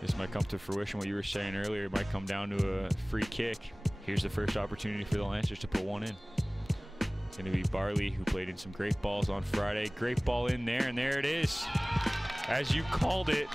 This might come to fruition. What you were saying earlier it might come down to a free kick. Here's the first opportunity for the Lancers to put one in. It's going to be Barley, who played in some great balls on Friday. Great ball in there, and there it is. As you called it,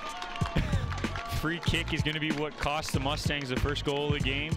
free kick is going to be what cost the Mustangs the first goal of the game.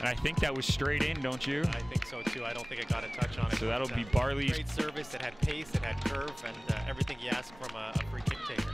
And I think that was straight in, don't you? I think so too. I don't think I got a touch on it. So that'll but, be uh, Barley's. Great service. It had pace. It had curve, and uh, everything you ask from a, a free kick taker.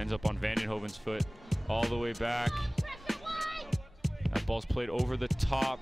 Ends up on Vandenhoven's foot all the way back. That ball's played over the top.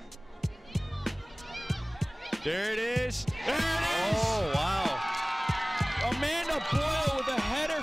There it is. There it is. Oh wow! Amanda Boyle with a header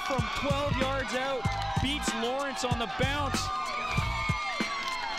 from 12 yards out beats Lawrence on the bounce.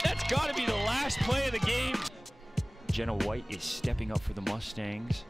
That's got to be the last play of the game. Jenna White is stepping up for the Mustangs.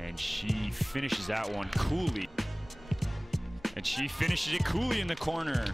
And she finishes that one coolly. And she finishes it coolly in the corner.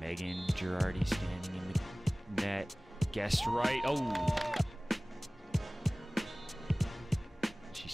Megan Girardi standing in the net. Guessed right. Oh.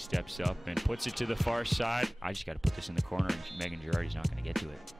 Steps up and puts it to the far side. I just got to put this in the corner, and Megan Girardi's not going to get to it.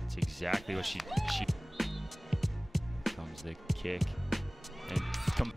That's exactly what she she comes the kick and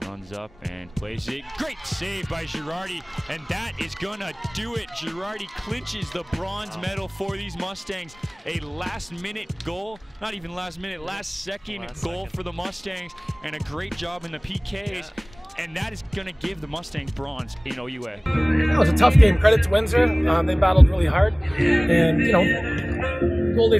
runs up and plays it. Great save by Girardi, and that is gonna do it. Girardi clinches the bronze medal for these Mustangs. A last-minute goal, not even last minute, last second Last goal second. for the Mustangs, and a great job in the PKs. And that is going to give the Mustangs bronze in OUA. That was a tough game. Credit to Windsor. Um, they battled really hard. And, you know, goal they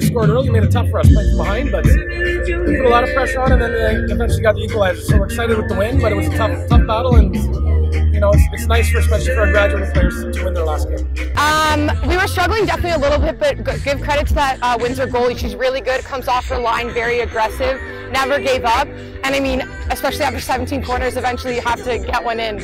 scored early made it tough for us playing from behind, but put a lot of pressure on and then they eventually got the equalizer. So we're excited with the win, but it was a tough, tough battle. And, you know, it's, it's nice for, especially for our graduate players to win their last game. Um, we were struggling definitely a little bit, but give credit to that uh, Windsor goalie. She's really good. Comes off her line, very aggressive. Never gave up. And I mean, especially after 17 corners, eventually you have to get one in.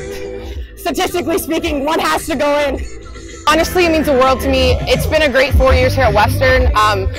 Statistically speaking, one has to go in. Honestly, it means the world to me. It's been a great four years here at Western, um,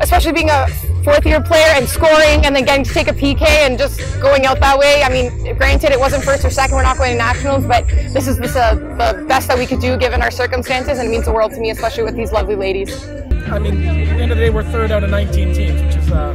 especially being a fourth year player and scoring and then getting to take a PK and just going out that way. I mean, granted, it wasn't first or second, we're not going to nationals, but this is this, uh, the best that we could do given our circumstances, and it means the world to me, especially with these lovely ladies. I mean, at the end of the day, we're third out of 19 teams, which is uh,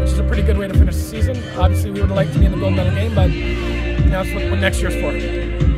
which is a pretty good way to finish the season. Obviously, we would like to be in the gold medal game, but that's what, what next year's for.